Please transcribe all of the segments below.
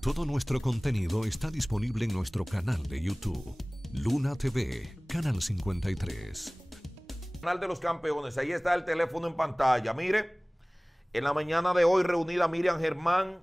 Todo nuestro contenido está disponible en nuestro canal de YouTube. Luna TV, Canal 53. Canal de los Campeones, ahí está el teléfono en pantalla. Mire, en la mañana de hoy reunida Miriam Germán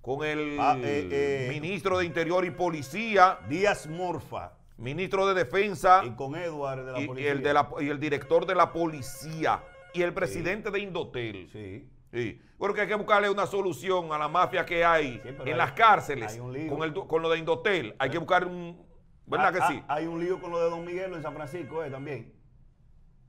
con el Ah, eh, eh. ministro de Interior y Policía, Díaz Morfa ministro de Defensa y con Edward de la y, y policía. el, de la- y el director de la policía y el presidente de Indotel. Sí. Sí. Porque hay que buscarle una solución a la mafia que hay Sí, pero en hay- las cárceles hay un lío. con, el, con lo de Indotel. Hay que buscar un... ¿Verdad Ah, que ah, sí? Hay un lío con lo de Don Miguel en San Francisco eh, también.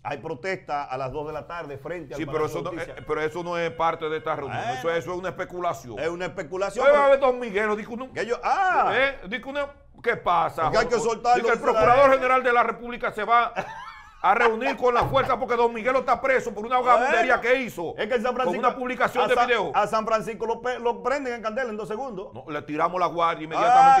Hay protesta a las 2 de la tarde frente al Sí, pero eso, no, eh, pero eso no es parte de esta reunión. Bueno. Eso, eso es una especulación. es una especulación. Va a pero- ver Don Miguel, dijo uno. que yo- ah, ¿Eh? Dijo uno, ¿Qué pasa? Porque hay que soltarlo Dice que el Procurador. General de la República se va a reunir con la fuerza porque Don Miguel está preso por una vagabundería que hizo. Es que en San Francisco. Con una publicación de San- video. A San Francisco lo, prenden en candela en dos segundos. No, le tiramos la guardia inmediatamente Ah,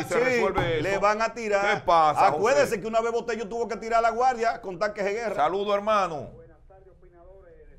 y se sí, resuelve eso. Le van a tirar. ¿Qué pasa? Acuérdese José? que una vez Botello tuvo que tirar a la guardia con tanques de guerra. Saludo, hermano.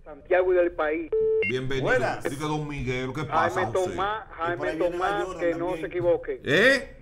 Santiago y del país. Bienvenido. Buenas. Dice Don Miguel, ¿qué pasa, Jaime José? Tomás, Jaime Tomás, que no se equivoque. ¿Eh?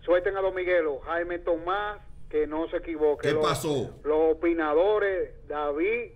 Suelten a Don Miguelo. Jaime Tomás, que no se equivoque. ¿Qué Los- pasó? Los opinadores, David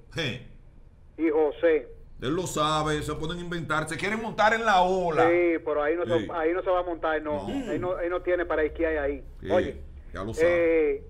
y José. Él lo sabe, se pueden inventar, se quieren montar en la ola. Sí, pero ahí no, Sí. se, ahí no se va a montar, no. No. Ahí, no ahí no tiene para esquiar ahí. Sí, Oye, ya lo sabe. eh,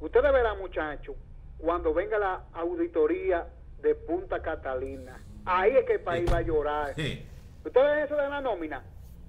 ustedes verán, muchachos, cuando venga la auditoría de Punta Catalina, ahí es que el país va a llorar. Je. ¿Ustedes ven eso de la nómina?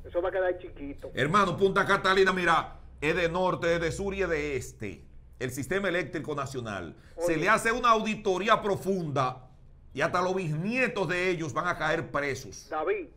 Eso va a quedar chiquito. Hermano, Punta Catalina, mira, es de norte, es de sur y es de este. El sistema eléctrico nacional. Se le hace una auditoría profunda y hasta los bisnietos de ellos van a caer presos. David,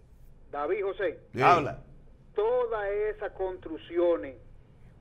David José, Sí. Habla. todas esas construcciones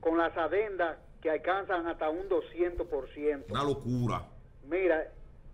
con las adendas que alcanzan hasta un 200%. Una locura. Mira,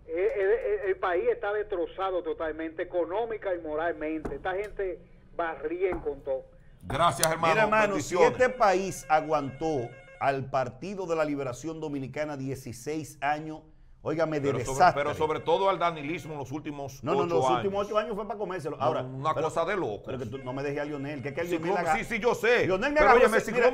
eh, eh, el, país está destrozado totalmente, económica y moralmente. Esta gente barríen con todo. Gracias, hermano. Mira, hermano, si este país aguantó al Partido de la Liberación Dominicana 16 años, óigame, de pero, sobre, desastre. pero sobre todo al danilismo en los últimos no, no, ocho no, los años. últimos ocho años fue para comérselo. Ahora, una pero- cosa de locos. Pero que tú no me dejes a Lionel, que es que Sí, Lionel haga- sí, sí, yo sé. Lionel me pero oye, me un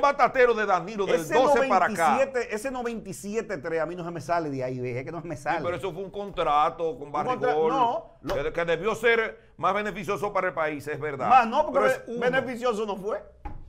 batatero de Danilo del ese 12 para acá. 97, ese 97-3 a mí no se me sale de ahí, es que no se me Sí, sale. pero eso fue un contrato con contra- Barrigol. no, lo- que, que debió ser más beneficioso para el país, es verdad. Más no, porque beneficioso no fue.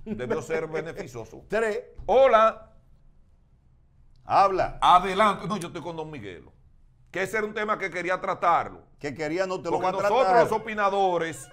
Debió ser beneficioso. Tres, Hola, habla. adelante. No, yo estoy con Don Miguelo. Que ese era un tema que quería tratarlo. Que quería no te lo Porque va a nosotros tratar. los opinadores,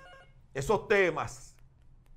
esos temas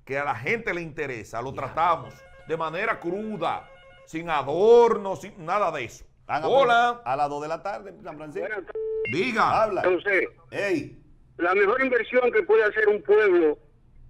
que a la gente le interesa, lo tratamos de manera cruda, sin adornos, sin nada de eso. Hola, A las 2 de la tarde, San Francisco. diga. Habla. Entonces, Ey, la mejor inversión que puede hacer un pueblo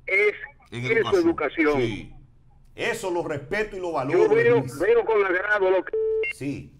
es En su educación. Sí. eso lo respeto y lo Yo valoro. veo, Luis. veo con agrado lo que, Sí,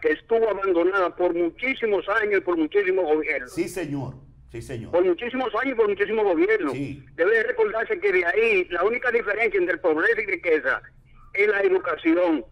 que estuvo abandonada por muchísimos años y por muchísimos gobiernos. sí, señor. Sí, señor. Por muchísimos años y por muchísimos gobiernos. Sí. Debe recordarse que de ahí la única diferencia entre pobreza y riqueza es la educación.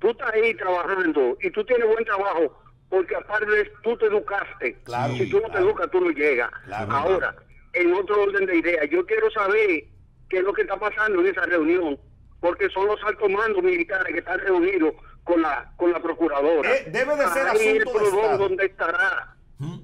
Tú estás ahí trabajando y tú tienes buen trabajo porque aparte tú te educaste. Claro, si tú no te educas, tú no llegas. Claro. Ahora, en otro orden de ideas, yo quiero saber qué es lo que está pasando en esa reunión, porque son los altos mandos militares que están reunidos con la con la procuradora. Eh, debe de ser Ahí el asunto de Estado. ¿Dónde estará? ¿Mm?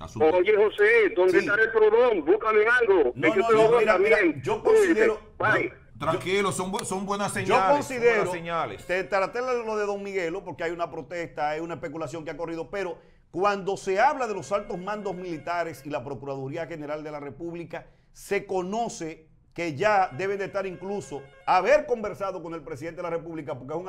Asunto. Oye, José, ¿dónde Sí. está el prodón? Búscame algo. No, Es que no, no, mira, mira, yo considero-. Bye. Tranquilo, son, bu- son buenas Yo señales. son considero, buenas señales. te traté lo de Don Miguelo porque hay una protesta, hay una especulación que ha corrido, pero cuando se habla de los altos mandos militares y la Procuraduría General de la República, se conoce que ya deben de estar incluso haber conversado con el presidente de la República porque es un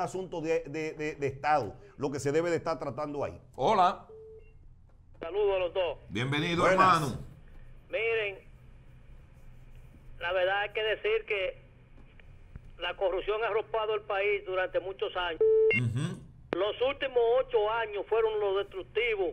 asunto de, de- de- de Estado, lo que se debe de estar tratando ahí. Hola, Saludos a los dos. bienvenido, Buenas. hermano. Miren, la verdad hay que decir que la corrupción ha arropado el país durante muchos años. Los últimos ocho años fueron los destructivos.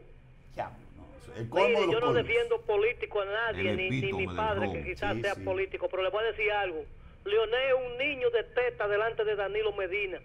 El Mire, yo no defiendo político a nadie, ni, ni mi padre, que quizás Sí, sea sí. político, pero le voy a decir algo. Leonel es un niño de teta delante de Danilo Medina.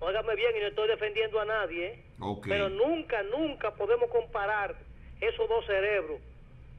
Óigame bien, y no estoy defendiendo a nadie, ¿eh? Pero nunca, nunca podemos comparar esos dos cerebros.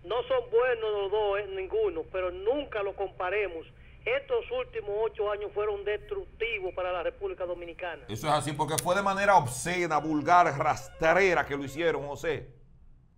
No son buenos los dos, eh, ninguno, pero nunca lo comparemos. Estos últimos ocho años fueron destructivos para la República Dominicana. Eso es así porque fue de manera obscena, vulgar, rastrera que lo hicieron, José.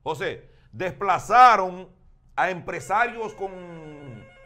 José, desplazaron a empresarios con,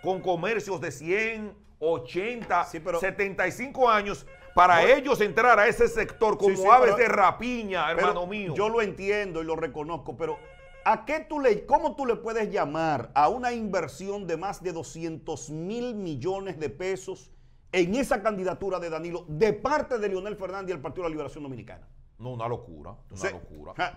con comercios de 100, 80, Sí, pero- 75 años para ellos entrar a ese sector como Sí, sí, aves pero- de rapiña, hermano mío. Yo lo entiendo y lo reconozco, pero ¿a qué tú le, cómo tú le puedes llamar a una inversión de más de 200 mil millones de pesos en esa candidatura de Danilo de parte de Leonel Fernández y el Partido de la Liberación Dominicana? No, una locura, una locura. ja,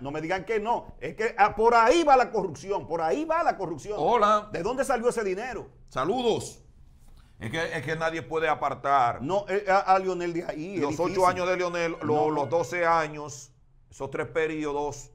no me digan que no, es que ah, por ahí va la corrupción, por ahí va la corrupción. Hola. ¿De dónde salió ese dinero? Saludos. Es que, es que nadie puede apartar No, eh, a, a Leonel de ahí. los ocho años de Leonel, lo- No. los 12 años, esos tres periodos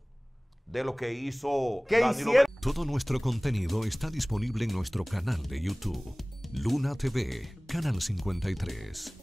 de lo que hizo ¿Qué Danilo hicieron? Todo nuestro contenido está disponible en nuestro canal de YouTube. Luna TV, Canal 53.